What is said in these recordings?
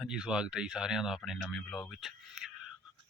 ਹਾਂਜੀ, ਸਵਾਗਤ ਹੈ ਜੀ ਸਾਰਿਆਂ ਦਾ ਆਪਣੇ ਨਵੇਂ ਬਲੌਗ ਵਿੱਚ।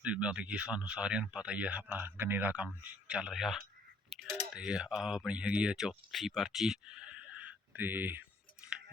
ਜਿੱਦਾਂ ਕਿ ਸਾਨੂੰ ਸਾਰਿਆਂ ਨੂੰ ਪਤਾ ਹੀ ਹੈ ਆਪਣਾ ਗੰਨੇ ਦਾ ਕੰਮ ਚੱਲ ਰਿਹਾ। ਤੇ ਆ ਆਪਣੀ ਹੈਗੀ ਹੈ ਚੌਥੀ ਪਰਚੀ। ਤੇ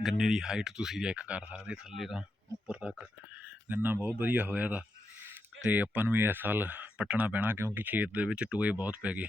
ਗੰਨੇ ਦੀ ਹਾਈਟ ਤੁਸੀਂ ਚੈੱਕ ਕਰ ਸਕਦੇ ਥੱਲੇ ਤੋਂ ਉੱਪਰ ਤੱਕ ਗੰਨਾ ਬਹੁਤ ਵਧੀਆ ਹੋਇਆ ਦਾ ਤੇ ਆਪਾਂ ਨੂੰ ਇਸ ਸਾਲ ਪੱਟਣਾ ਪੈਣਾ ਕਿਉਂਕਿ ਖੇਤ ਦੇ ਵਿੱਚ ਟੋਏ ਬਹੁਤ ਪੈ ਗਏ।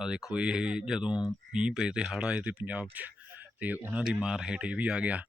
ਆ ਦੇਖੋ, ਇਹ ਜਦੋਂ ਮੀਂਹ ਪਏ ਤੇ ਹੜ੍ਹ ਆਏ ਤੇ ਪੰਜਾਬ 'ਚ ਤੇ ਉਹਨਾਂ ਦੀ ਮਾਰ ਹੇਠ ਇਹ ਵੀ ਆ ਗਿਆ।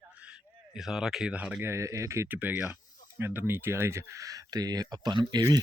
ਇਹ ਸਾਰਾ ਖੇਤ ਹੜ ਗਿਆ, ਇਹ ਖੇਤ ਚ ਪੈ ਗਿਆ, ਇੱਧਰ ਨੀਚੇ ਵਾਲੇ ਚ। ਤੇ ਆਪਾਂ ਨੂੰ ਇਹ ਵੀ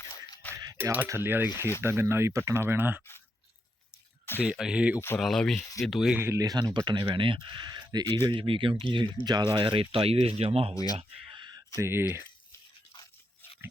ਆਹ ਥੱਲੇ ਵਾਲੇ ਖੇਤ ਦਾ ਗੰਨਾ ਵੀ ਪੱਟਣਾ ਪੈਣਾ। ਤੇ ਇਹ ਉੱਪਰ ਵਾਲਾ ਵੀ, ਇਹ ਦੋਏ ਕਿੱਲੇ ਸਾਨੂੰ ਪੱਟਣੇ ਪੈਣੇ ਆ। ਤੇ ਇਹਦੇ ਵਿੱਚ ਵੀ ਕਿਉਂਕਿ ਜ਼ਿਆਦਾ ਰੇਤਾ ਇਹਦੇ ਜਮਾ ਹੋ ਗਿਆ। ਤੇ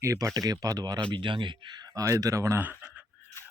ਇਹ ਪੱਟ ਕੇ ਆਪਾਂ ਦੁਬਾਰਾ ਬੀਜਾਂਗੇ। ਆ ਇੱਧਰ ਆਪਣਾ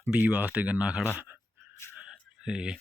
ਬੀ ਵਾਸਤੇ ਗੰਨਾ ਖੜਾ। ਤੇ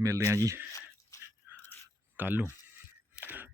ਮਿਲਦੇ ਆ ਜੀ ਕੱਲ੍ਹ ਨੂੰ।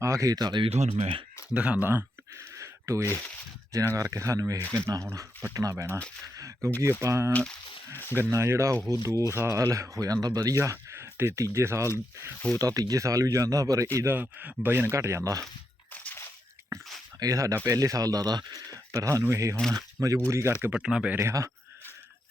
ਆਹ ਖੇਤ ਵਾਲੇ ਵੀ ਤੁਹਾਨੂੰ ਮੈਂ ਦਿਖਾਉਂਦਾ। ਟੋਏ, ਜਿਨ੍ਹਾਂ ਕਰਕੇ ਸਾਨੂੰ ਇਹ ਗੰਨਾ ਹੁਣ ਪੱਟਣਾ ਪੈਣਾ। ਕਿਉਂਕਿ ਆਪਾਂ ਗੰਨਾ ਜਿਹੜਾ ਉਹ 2 ਸਾਲ ਹੋ ਜਾਂਦਾ ਵਧੀਆ ਤੇ ਤੀਜੇ ਸਾਲ ਹੋ ਤਾਂ ਤੀਜੇ ਸਾਲ ਵੀ ਜਾਂਦਾ, ਪਰ ਇਹਦਾ ਵਜਨ ਘਟ ਜਾਂਦਾ। ਇਹ ਸਾਡਾ ਪਹਿਲੇ ਸਾਲ ਦਾ ਤਾ, ਪਰ ਸਾਨੂੰ ਇਹ ਹੁਣ ਮਜਬੂਰੀ ਕਰਕੇ ਪੱਟਣਾ ਪੈ ਰਿਹਾ।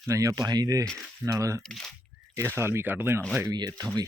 ਨਹੀਂ ਆਪਾਂ ਇਹਦੇ ਨਾਲ ਇਹ ਸਾਲ ਵੀ ਕੱਢ ਦੇਣਾ ਵਾ ਇਹ ਵੀ ਇੱਥੋਂ ਵੀ।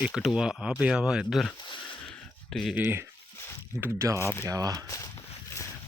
ਇੱਕ ਟੋਆ ਆ ਪਿਆ ਵਾ ਇੱਧਰ ਤੇ ਦੂਜਾ ਆ ਪਿਆ ਵਾ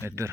ਇੱਧਰ।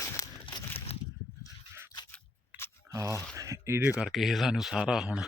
ਆ ਇਹਦੇ ਕਰਕੇ ਇਹ ਸਾਨੂੰ ਸਾਰਾ ਹੁਣ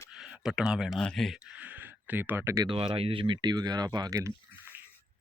ਪੱਟਣਾ ਪੈਣਾ ਇਹ। ਤੇ ਪੱਟ ਕੇ ਦੁਬਾਰਾ ਇਹਦੇ ਚ ਮਿੱਟੀ ਵਗੈਰਾ ਪਾ ਕੇ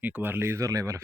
ਇੱਕ ਵਾਰ ਲੇਜ਼ਰ ਲੈਵਲ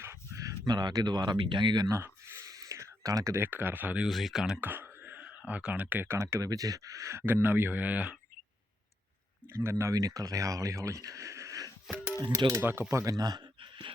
ਮਰਾ ਕੇ ਦੁਬਾਰਾ ਬੀਜਾਂਗੇ ਗੰਨਾ। ਕਣਕ ਦੇ ਇੱਕ ਕਰ ਸਕਦੇ ਤੁਸੀਂ ਕਣਕ। ਆ ਕਣਕ ਕਣਕ ਦੇ ਵਿੱਚ ਗੰਨਾ ਵੀ ਹੋਇਆ ਆ। ਗੰਨਾ ਵੀ ਨਿਕਲ ਰਿਹਾ ਹੌਲੀ ਹੌਲੀ ਜਦੋਂ ਤੱਕ ਆਪਾਂ ਗੰਨਾ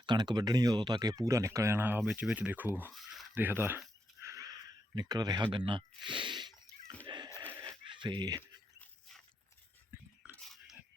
ਕਣਕ ਵੱਢਣੀ, ਉਦੋਂ ਤੱਕ ਇਹ ਪੂਰਾ ਨਿਕਲ ਜਾਣਾ। ਆ ਵਿੱਚ ਵਿੱਚ ਦੇਖੋ ਦਿਖਦਾ ਨਿਕਲ ਰਿਹਾ ਗੰਨਾ। ਤੇ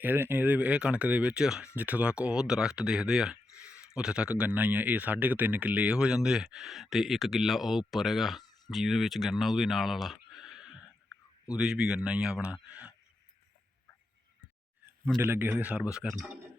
ਇਹਦੇ ਇਹਦੇ, ਇਹ ਕਣਕ ਦੇ ਵਿੱਚ ਜਿੱਥੇ ਤੱਕ ਉਹ ਦਰਖਤ ਦਿਖਦੇ ਆ, ਉੱਥੇ ਤੱਕ ਗੰਨਾ ਹੀ ਆ। ਇਹ ਸਾਢੇ ਕੁ ਤਿੰਨ ਕਿੱਲੇ ਇਹ ਹੋ ਜਾਂਦੇ ਆ ਤੇ ਇੱਕ ਕਿੱਲਾ ਉਹ ਉੱਪਰ ਹੈਗਾ, ਜਿਹਦੇ ਵਿੱਚ ਗੰਨਾ ਉਹਦੇ ਨਾਲ ਵਾਲਾ। ਉਹਦੇ 'ਚ ਵੀ ਗੰਨਾ ਹੀ ਆ ਆਪਣਾ। ਮੁੰਡੇ ਲੱਗੇ ਹੋਏ ਸਰਵਿਸ ਕਰਨ।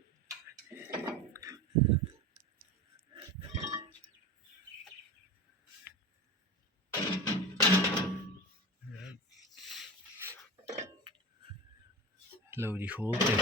ਲਓ ਜੀ ਖੋਲ ਤੇ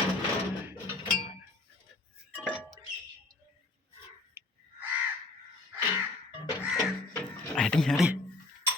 ਆੜੀ ਆੜੀ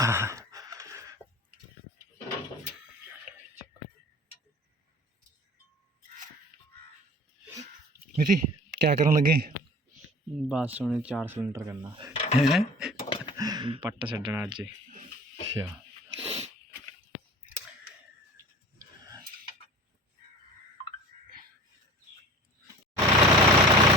ਆਹ ਮਿੱਤੀ ਕੀ ਕਰਨ ਲੱਗੇ? ਬਸ ਉਹਨੇ 4 ਸਿਲੰਡਰ ਕਰਨਾ। ਹੈ? ਪੱਟ ਛੱਡਣਾ ਅੱਜ। ਅੱਛਾ।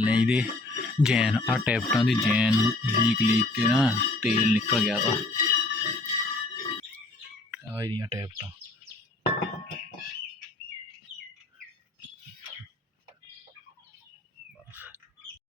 ਨਹੀਂ ਦੇ ਜੈਨ ਆ ਟੈਪਟਾਂ ਦੀ ਜੈਨ ਲੀਕ ਲੀਕ ਕੇ ਨਾ ਤੇਲ ਨਿਕਲ ਗਿਆ ਤਾ ਆ ਇਹਦੀਆਂ ਟੈਪਟਾਂ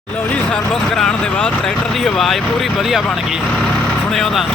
ਲਓ ਜੀ ਸਰਵਿਸ ਕਰਾਉਣ ਦੇ ਬਾਅਦ ਟਰੈਕਟਰ ਦੀ ਆਵਾਜ਼ ਪੂਰੀ ਵਧੀਆ ਬਣ ਗਈ। ਸੁਣਿਓ ਤਾਂ।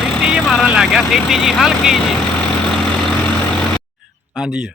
ਸਿੱਟੀ ਮਾਰਨ ਲੱਗ ਗਿਆ, ਸੀਟੀ ਜੀ, ਹਲਕੀ ਜੀ। ਹਾਂਜੀ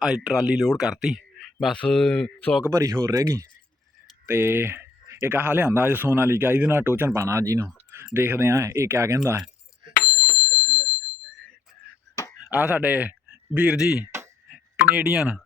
ਅੱਜ ਟਰਾਲੀ ਲੋਡ ਕਰਤੀ, ਬਸ ਸੌ ਕੁ ਭਰੀ ਹੋਰ ਰਹਿ ਗਈ। ਅਤੇ ਇੱਕ ਆਹ ਲਿਆਂਦਾ ਅੱਜ ਸੋਨਾਲੀਕਾ ਇਹਦੇ ਨਾਲ ਟੋਚਨ ਪਾਣਾ ਅੱਜ ਇਹਨੂੰ। ਦੇਖਦੇ ਹਾਂ ਇਹ ਕਿਆ ਕਹਿੰਦਾ ਹੈ। ਆ ਸਾਡੇ ਵੀਰ ਜੀ, ਕੈਨੇਡੀਅਨ,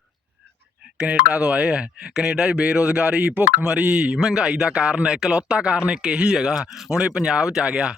ਕੈਨੇਡਾ ਤੋਂ ਆਏ ਹੈ। ਕੈਨੇਡਾ 'ਚ ਬੇਰੋਜ਼ਗਾਰੀ, ਭੁੱਖਮਰੀ, ਮਹਿੰਗਾਈ ਦਾ ਕਾਰਨ ਇਕਲੌਤਾ ਕਾਰਨ ਇੱਕ ਇਹੀ ਹੈਗਾ। ਹੁਣ ਇਹ ਪੰਜਾਬ 'ਚ ਆ ਗਿਆ।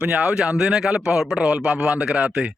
ਪੰਜਾਬ 'ਚ ਆਂਦੇ ਨੇ ਕੱਲ ਪੈਟਰੋਲ ਪੰਪ ਬੰਦ ਕਰਾਤੇ।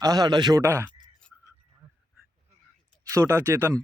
ਆ ਸਾਡਾ ਛੋਟਾ। ਛੋਟਾ ਚੇਤਨ।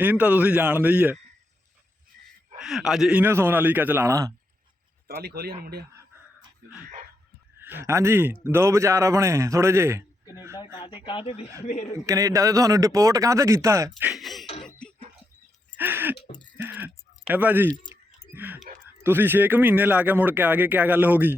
ਇਹਨੂੰ ਤਾਂ ਤੁਸੀਂ ਜਾਣਦੇ ਹੀ ਐ ਅੱਜ ਇਹਨੇ ਸੋਨਾਲੀਕਾ ਚਲਾਣਾ ਟਰਾਲੀ ਖੋਲੀ ਨਾ ਮੁੰਡਿਆ। ਹਾਂਜੀ ਦੋ ਵਿਚਾਰ ਆਪਣੇ ਥੋੜੇ ਜੇ ਕੈਨੇਡਾ ਕਾਤੇ ਦੇ ਫੇਰ। ਕੈਨੇਡਾ ਦੇ ਤੁਹਾਨੂੰ ਡਿਪੋਰਟ ਕਾਹਤੇ ਕੀਤਾ ਹੈ। ਹੈ ਭਾਜੀ ਤੁਸੀਂ 6 ਮਹੀਨੇ ਲਾ ਕੇ ਮੁੜ ਕੇ ਆ ਗਏ ਕਿਆ ਗੱਲ ਹੋ ਗਈ?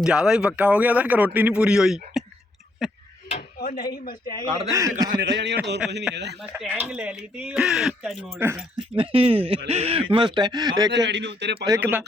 ਜ਼ਿਆਦਾ ਹੀ ਪੱਕਾ ਹੋ ਗਿਆ ਤਾਂ ਕਿ ਰੋਟੀ ਨਹੀਂ ਪੂਰੀ ਹੋਈ। ਉਹ ਨਹੀਂ ਮਸਟੈਂਗ ਕੱਢ ਦੇ ਤੇ ਨਿਕਲ ਜਾਣੀ ਹੋਰ ਕੁਝ ਨਹੀਂ ਹੈਗਾ। ਮਸਟੈਂਗ ਲੈ ਲਈ ਤੀ ਉਹ ਟੇਕਾ ਜੋੜ ਗਿਆ ਨਹੀਂ ਮਸਟ ਇੱਕ ਨੂੰ ਤੇਰੇ ਪਾਸ ਇੱਕ ਤਾਂ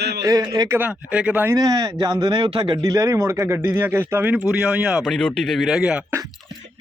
ਇੱਕ ਤਾਂ ਇੱਕ ਤਾਂ ਇਹਨੇ ਜਾਂਦੇ ਨੇ ਉੱਥੇ ਗੱਡੀ ਲੈ ਰਹੀ ਮੁੜ ਕੇ ਗੱਡੀ ਦੀਆਂ ਕਿਸ਼ਤਾਂ ਵੀ ਨਹੀਂ ਪੂਰੀਆਂ ਹੋਈਆਂ ਆਪਣੀ ਰੋਟੀ ਤੇ ਵੀ ਰਹਿ ਗਿਆ।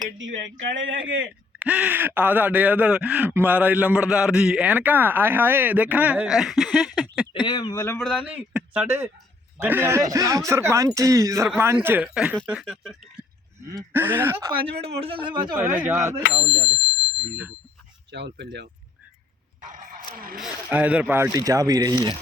ਗੱਡੀ ਬੈਂਕ ਵਾਲੇ ਲੈ ਗਏ। ਆ ਸਾਡੇ ਇਧਰ ਮਹਾਰਾਜ ਲੰਬੜਦਾਰ ਜੀ ਐਨਕਾਂ ਆਏ ਹਾਏ ਦੇਖਾਂ। ਇਹ ਲੰਬੜਦਾ ਨਹੀਂ ਸਾਡੇ ਗੰਨੇ ਵਾਲੇ ਸ਼ਰਾਬ ਸਰਪੰਚ ਹੀ ਸਰਪੰਚ। ਉਹਨੇ ਕਹਿੰਦਾ 5 ਮਿੰਟ ਮੋਟਰਸਾਈਕਲ ਦੇ ਬਾਅਦ ਪਹਿਲੇ ਜਾ ਚਾਵਲ ਲਿਆ ਦੇ। ਚਾਵਲ ਪਹਿਲੇ ਲਿਆਓ। ਆ ਇਧਰ ਪਾਰਟੀ ਚਾਹ ਪੀ ਰਹੀ ਹੈ।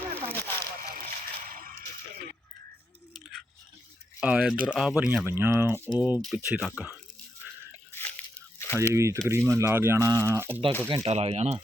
ਆ ਇਧਰ ਆ ਭਰੀਆਂ ਪਈਆਂ ਉਹ ਪਿੱਛੇ ਤੱਕ। ਹਜੇ ਵੀ ਤਕਰੀਬਨ ਲੱਗ ਜਾਣਾ ਅੱਧਾ ਕੁ ਘੰਟਾ ਲੱਗ ਜਾਣਾ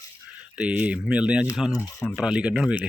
ਤੇ ਮਿਲਦੇ ਆ ਜੀ ਤੁਹਾਨੂੰ ਹੁਣ ਟਰਾਲੀ ਕੱਢਣ ਵੇਲੇ।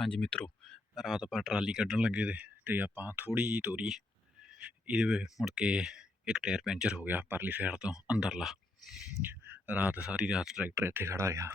ਹਾਂਜੀ ਮਿੱਤਰੋ ਰਾਤ ਆਪਾਂ ਟਰਾਲੀ ਕੱਢਣ ਲੱਗੇ ਤੇ ਤੇ ਆਪਾਂ ਥੋੜੀ ਜਿਹੀ ਤੋਰੀ। ਇਹਦੇ ਵਿੱਚ ਮੁੜ ਕੇ ਇੱਕ ਟਾਇਰ ਪੈਂਚਰ ਹੋ ਗਿਆ ਪਰਲੀ ਸਾਈਡ ਤੋਂ ਅੰਦਰਲਾ। ਰਾਤ ਸਾਰੀ ਰਾਤ ਟਰੈਕਟਰ ਇੱਥੇ ਖੜਾ ਰਿਹਾ।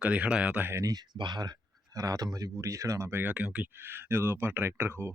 ਕਦੇ ਖੜਾਇਆ ਤਾਂ ਹੈ ਨਹੀਂ। ਬਾਹਰ ਰਾਤ ਮਜਬੂਰੀ 'ਚ ਖੜਾਉਣਾ ਪੈ ਗਿਆ ਕਿਉਂਕਿ ਜਦੋਂ ਆਪਾਂ ਟਰੈਕਟਰ ਖੋ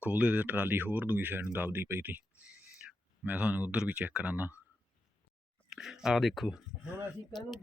ਖੋਲ੍ਹਦੇ ਤੇ ਟਰਾਲੀ ਹੋਰ ਦੂਜੀ ਸਾਈਡ ਨੂੰ ਦਬਦੀ ਪਈ ਤੀ ਮੈਂ ਤੁਹਾਨੂੰ ਉਧਰ ਵੀ ਚੈੱਕ ਕਰਾਂਦਾ ਆਹ ਦੇਖੋ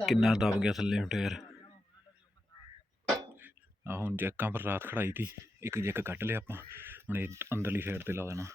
ਕਿੰਨਾ ਦਬ ਗਿਆ ਥੱਲੇ ਨੂੰ ਟਾਇਰ। ਆ ਹੁਣ ਜੈਕਾਂ ਪਰ ਰਾਤ ਖੜਾਈ ਤੀ ਇੱਕ ਜੈਕ ਕੱਢ ਲਿਆ ਆਪਾਂ ਹੁਣ ਇਹ ਅੰਦਰਲੀ ਸਾਈਡ ਤੇ ਲਾ ਦੇਣਾ।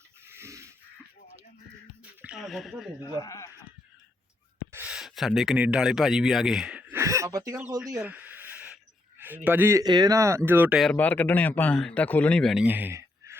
ਸਾਡੇ ਕੈਨੇਡਾ ਵਾਲੇ ਭਾਜੀ ਵੀ ਆ ਗਏ। ਆ ਬੱਤੀ ਕੱਲ ਖੋਲਦੀ ਯਾਰ? ਭਾਜੀ ਇਹ ਨਾ ਜਦੋਂ ਟਾਇਰ ਬਾਹਰ ਕੱਢਣੇ ਆਪਾਂ ਤਾਂ ਖੋਲਣੀ ਪੈਣੀ ਹੈ ਇਹ।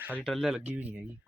ਸਾਡੀ ਟੱਲੇ ਲੱਗੀ ਵੀ ਨਹੀਂ ਹੈਗੀ।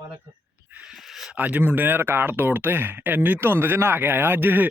ਅੱਜ ਮੁੰਡੇ ਨੇ ਰਿਕਾਰਡ ਤੋੜਤੇ ਇੰਨੀ ਧੁੰਦ 'ਚ ਨਹਾ ਕੇ ਆਇਆ ਅੱਜ ਇਹ।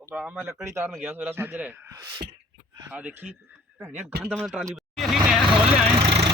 ਉਹ ਭਰਾ ਮੈਂ ਲੱਕੜੀ ਤਾਰਨ ਗਿਆ ਸਵੇਰਾ ਸੱਜ ਰਿਹਾ ਆ ਦੇਖੀ। ਭੈਣਿਆ, ਗੰਦ ਮੈਂ ਟਰਾਲੀ ਅਸੀਂ ਟਾਇਰ ਖੋਲ ਲਿਆ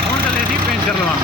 ਹੁਣ ਚੱਲੇ ਸੀ ਪੈਂਚਰ ਲਵਾਉਣ।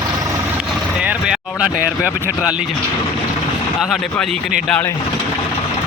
ਟਾਇਰ ਪਿਆ, ਆਪਣਾ ਟਾਇਰ ਪਿਆ ਪਿੱਛੇ ਟਰਾਲੀ 'ਚ। ਆ ਸਾਡੇ ਭਾਜੀ ਕੈਨੇਡਾ ਵਾਲੇ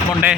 ਮੁੰਡੇ।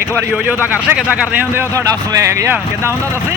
ਇੱਕ ਵਾਰ ਯੋ ਤਾਂ ਕਰਦੇ, ਕਿੱਦਾਂ ਕਰਦੇ ਹੁੰਦੇ ਹੋ ਤੁਹਾਡਾ ਸਵੈਗ ਜਿਹਾ। ਕਿੱਦਾਂ ਹੁੰਦਾ, ਦੱਸੇ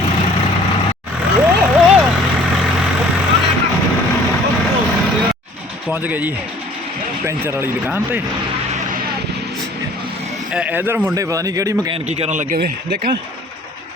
ਪਹੁੰਚ ਗਏ ਜੀ, ਪੈਂਚਰ ਵਾਲੀ ਦੁਕਾਨ ਤੇ। ਇਧਰ ਮੁੰਡੇ ਪਤਾ ਨਹੀਂ ਕਿਹੜੀ ਮਕੈਨਿਕੀ ਕਰਨ ਲੱਗੇ ਵੇ। ਦੇਖਾਂ।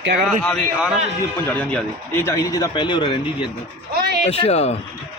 ਕੀ ਕਰਦੇ ਆ ਦੇ ਆ ਨਾ ਸੁਜੀ ਉੱਪਰ ਚੜ ਜਾਂਦੀ ਆ ਦੇ ਇਹ ਚਾਹੀਦੀ ਜਿੱਦਾਂ ਪਹਿਲੇ ਉਰੇ ਰਹਿੰਦੀ ਸੀ ਇਦਾਂ ਓਏ ਅੱਛਾ।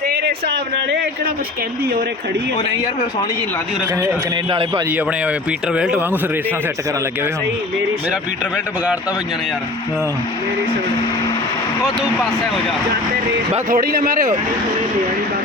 ਤੇਰੇ ਹਿਸਾਬ ਨਾਲ ਇਹ ਕਿਹੜਾ ਮੁਸ਼ਕੈਂਦੀ ਹੋਰੇ ਖੜੀ ਹੈ ਉਹ ਨਹੀਂ ਯਾਰ ਫਿਰ ਸੋਹਣੀ ਜੀ ਲਾਦੀ ਉਰੇ ਕਨੇ- ਕੈਨੇਡਾ ਵਾਲੇ ਭਾਜੀ ਆਪਣੇ ਪੀਟਰ ਵੈਲਟ ਵਾਂਗੂ ਫਿਰ ਰੇਸਾਂ ਸੈੱਟ ਕਰਨ ਲੱਗੇ ਹੋਏ ਹੁਣ। ਸਹੀ ਮੇਰੀ ਮੇਰਾ ਪੀਟਰ ਬੈਲਟ ਵਿਗਾੜਤਾ ਭਈਆਂ ਨੇ ਯਾਰ। ਹਾਂ। ਮੇਰੀ ਸੁਣ। ਉਹ ਤੂੰ ਪਾਸੇ ਹੋ ਜਾ। ਜਾਂਦੇ ਰੇਸ ਬਸ ਥੋੜੀ ਨਾ ਮਾਰਿਓ।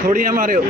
ਥੋੜੀ ਨਾ ਮਾਰਿਓ।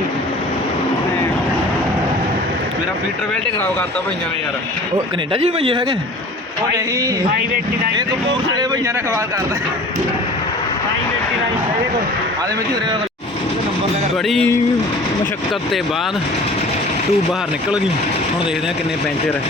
ਮੇਰਾ ਪੀਟਰ ਬੈਲਟ ਖਰਾਬ ਕਰਤਾ ਭਈਆਂ ਨੇ ਯਾਰ। ਉਹ ਕੈਨੇਡਾ ਜੀ ਭਈਏ ਹੈਗੇ ਉਹ ਨਹੀਂ। ਹਾਈਵੇ ਦੀ ਇਹ ਕਪੂਰਥਲੇ ਭਈਆਂ ਨੇ ਖਰਾਬ ਕਰਤਾ ਹਾਈਵੇ ਦੀ ਲਾਈਨ ਦੇਖੋ ਆਦੇ ਮੈਂ ਝੂਰੇ ਨੰਬਰ ਲੈ ਬੜੀ ਮੁਸ਼ਕਲ ਤੇ ਬਾਅਦ ਤੂੰ ਬਾਹਰ ਨਿਕਲ ਗਈ। ਹੁਣ ਦੇਖਦੇ ਆ ਕਿੰਨੇ ਪੈਂਚਰ ਹੈ।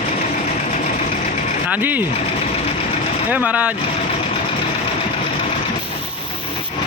ਹਾਂਜੀ। ਇਹ ਮਹਾਰਾਜ।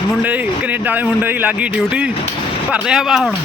ਮੁੰਡੇ ਦੀ ਕੈਨੇਡਾ ਵਾਲੇ ਮੁੰਡੇ ਦੀ ਲੱਗੀ ਡਿਊਟੀ। ਭਰਦੇ ਆ ਵਾ ਹੁਣ।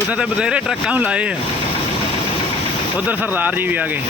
ਉੱਥੇ ਤੇ ਬਥੇਰੇ ਟਰੱਕਾਂ ਨੂੰ ਲਾਏ ਆ। ਉਧਰ ਸਰਦਾਰ ਜੀ ਵੀ ਆ ਗਏ।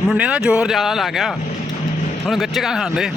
ਮੁੰਡੇ ਦਾ ਜ਼ੋਰ ਜ਼ਿਆਦਾ ਲੱਗ ਗਿਆ। ਹੁਣ ਗੱਚਕਾਂ ਖਾਂਦੇ।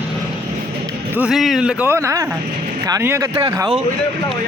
ਤੁਸੀਂ ਲਕੋ ਨਾ। ਖਾਣੀਆਂ ਗੱਚਕਾਂ ਖਾਓ। ਬਣਾਓ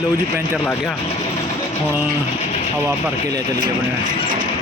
ਲਓ ਜੀ, ਪੈਂਚਰ ਲੱਗ ਗਿਆ। ਹੁਣ ਹਵਾ ਭਰ ਕੇ ਲੈ ਚੱਲੀਏ ਆਪਣੇ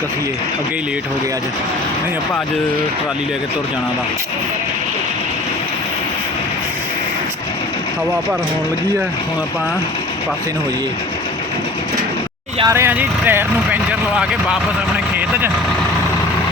ਕਸੀਏ। ਅੱਗੇ ਹੀ ਲੇਟ ਹੋ ਗਏ ਅੱਜ। ਨਹੀਂ, ਆਪਾਂ ਅੱਜ ਟਰਾਲੀ ਲੈ ਕੇ ਤੁਰ ਜਾਣਾ ਦਾ ਹਵਾ ਭਰ ਹੋਣ ਲੱਗੀ ਹੈ ਹੁਣ ਆਪਾਂ ਪਾਸੇ ਨੂੰ ਹੋ ਜਾਈਏ। ਜਾ ਰਹੇ ਆ ਜੀ, ਟਾਇਰ ਨੂੰ ਪੈਂਚਰ ਲਵਾ ਕੇ ਵਾਪਸ ਆਪਣੇ ਖੇਤ 'ਚ।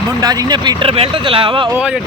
ਮੁੰਡਾ ਜੀ ਨੇ ਪੀਟਰ ਬੈਲਟ ਚਲਾਇਆ ਵਾ, ਉਹ ਅਜੇ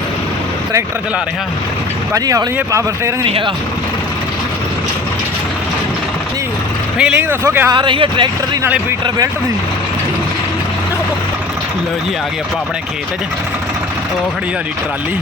ਟਰੈਕਟਰ ਚਲਾ ਰਿਹਾ। ਭਾਜੀ, ਹੌਲੀ ਇਹ ਪਾਵਰ ਸਟੀਅਰਿੰਗ ਨਹੀਂ ਹੈਗਾ। ਜੀ ਫੀਲਿੰਗ ਦੱਸੋ ਕਿ ਆ ਰਹੀ ਹੈ ਟਰੈਕਟਰ ਦੀ, ਨਾਲੇ ਪੀਟਰ ਬੈਲਟ ਦੀ? ਲਓ ਜੀ, ਆ ਗਏ ਆਪਾਂ ਆਪਣੇ ਖੇਤ 'ਚ। ਉਹ ਖੜੀ ਸਾਡੀ ਟਰਾਲੀ।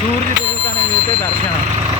ਸੂਰਜ ਦੇਵਤਾ ਨੇ ਤੇ ਦਰਸ਼ਨ।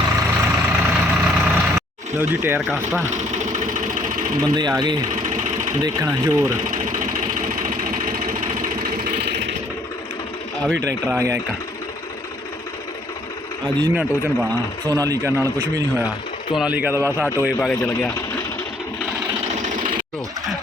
ਲਓ ਜੀ, ਟਾਇਰ ਕਾਸਤਾ। ਬੰਦੇ ਆ ਗਏ। ਦੇਖਣਾ, ਜ਼ੋਰ। ਆ ਵੀ ਟਰੈਕਟਰ ਆ ਗਿਆ ਇੱਕ। ਆ ਜੀ ਇਹਨਾਂ ਟੋਚਨ ਪਾਣਾ ਸੋਨਾਲੀਕਾ ਨਾਲ ਕੁਝ ਵੀ ਨਹੀਂ ਹੋਇਆ। ਸੋਨਾਲੀਕਾ ਦਾ ਬਸ ਆ ਟੋਏ ਪਾ ਕੇ ਚਲ ਗਿਆ।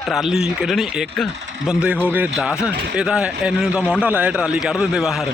ਟਰਾਲੀ ਕੱਢਣੀ ਇੱਕ, ਬੰਦੇ ਹੋ ਗਏ 10 ਇਹ ਤਾਂ ਇਹਨੇ ਨੂੰ ਤਾਂ ਮੋਢਾ ਲਾਇਆ, ਟਰਾਲੀ ਕੱਢ ਦਿੰਦੇ ਬਾਹਰ।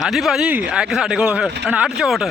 ਹਾਂਜੀ ਭਾਜੀ, ਆ ਇੱਕ ਸਾਡੇ ਕੋਲ 59 ਝੋਟ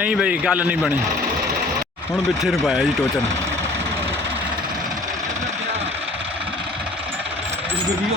ਨਹੀਂ ਬਈ ਗੱਲ ਨਹੀਂ ਬਣੀ। ਹੁਣ ਪਿੱਛੇ ਨੂੰ ਪਾਇਆ ਜੀ ਟੋਚਨ।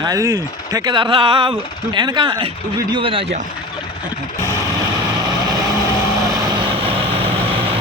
ਹਾਂ ਜੀ ਠੇਕੇਦਾਰ ਸਾਹਿਬ ਐਨਕਾਂ ਤੂੰ ਵੀਡੀਓ ਬਣਾ ਜਾ।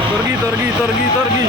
ਤੁਰ ਗਈ ਤੁਰ ਗਈ ਤੁਰ ਗਈ ਤੁਰ ਗਈ।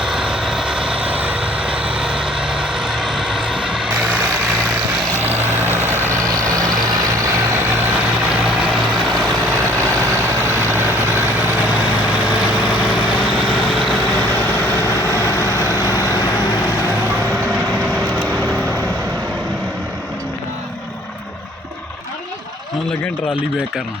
ਲੱਗੇ ਟਰਾਲੀ ਬੈਕ ਕਰਨ।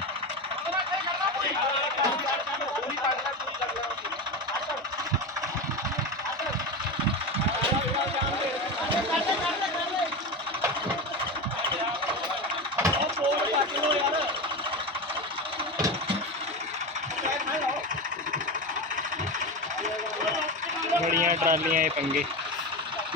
ਬੜੀਆਂ ਟਰਾਲੀਆਂ ਇਹ ਪੰਗੇ।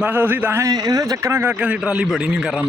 ਬਸ ਅਸੀਂ ਤਾਂ ਹੈ ਇਸੇ ਚੱਕਰਾਂ ਕਰਕੇ ਅਸੀਂ ਟਰਾਲੀ ਬੜੀ ਨਹੀਂ ਕਰਨ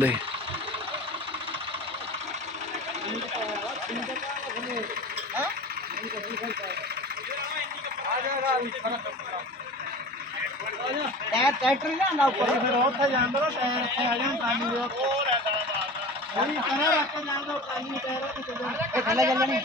ਟਾਇਰ ਟਰੈਕਟਰ ਨਹੀਂ ਆਂਦਾ ਉੱਪਰ ਫਿਰ ਉੱਥੇ ਜਾਂਦਾ ਤਾਂ ਟਾਇਰ ਇੱਥੇ ਆ ਜਾਣ ਟਰਾਲੀ ਦੇ ਉੱਤੇ ਉਹੀ ਕਰਾ ਰੱਖ ਕੇ ਜਾਂਦਾ ਟਰਾਲੀ ਨੂੰ ਟਾਇਰ ਉੱਤੇ ਚੱਲ ਜਾਣਾ ਇਹ ਥੱਲੇ ਚੱਲ ਜਾਣੀ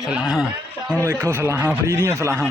ਸਲਾਹਾਂ ਹੁਣ ਵੇਖੋ ਸਲਾਹਾਂ ਫਰੀ ਦੀਆਂ ਸਲਾਹਾਂ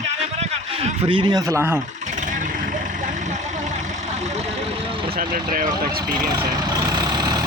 ਫਰੀ ਦੀਆਂ ਸਲਾਹਾਂ ਪਰ ਸਾਡਾ ਡਰਾਈਵਰ ਦਾ ਐਕਸਪੀਰੀਅੰਸ ਹੈ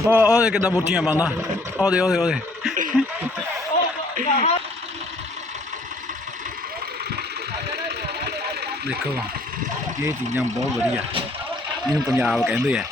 ਉਹ ਉਹਦੇ ਕਿੱਦਾਂ ਬੁੱਟੀਆਂ ਪਾਉਂਦਾ। ਉਹਦੇ ਉਹਦੇ ਉਹਦੇ ਦੇਖੋ, ਇਹ ਚੀਜ਼ਾਂ ਬਹੁਤ ਵਧੀਆ। ਇਹਨੂੰ ਪੰਜਾਬ ਕਹਿੰਦੇ ਆ।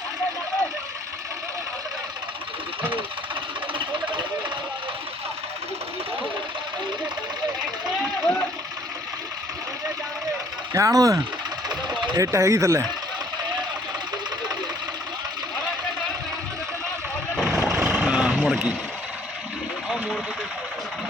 ਜਾਣ ਇਹ ਤਾਂ ਹੈਗੀ ਥੱਲੇ ਹਾਂ ਮੁੜ ਗਈ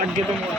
ਅੱਗੇ ਤੋਂ ਮੋੜ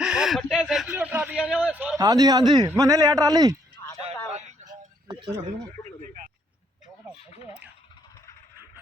ਫੱਟੇ ਸੈਂਟੀ ਲੋ ਟਰਾਲੀਆਂ ਦੇ ਓਏ ਹਾਂਜੀ ਹਾਂਜੀ। ਮੈਨੇ ਲਿਆ ਟਰਾਲੀ?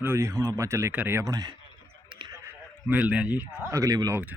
ਲੋ ਜੀ ਹੁਣ ਆਪਾਂ ਚੱਲੇ ਘਰੇ ਆਪਣੇ। ਮਿਲਦੇ ਹਾਂ ਜੀ ਅਗਲੇ ਵਲੌਗ 'ਚ।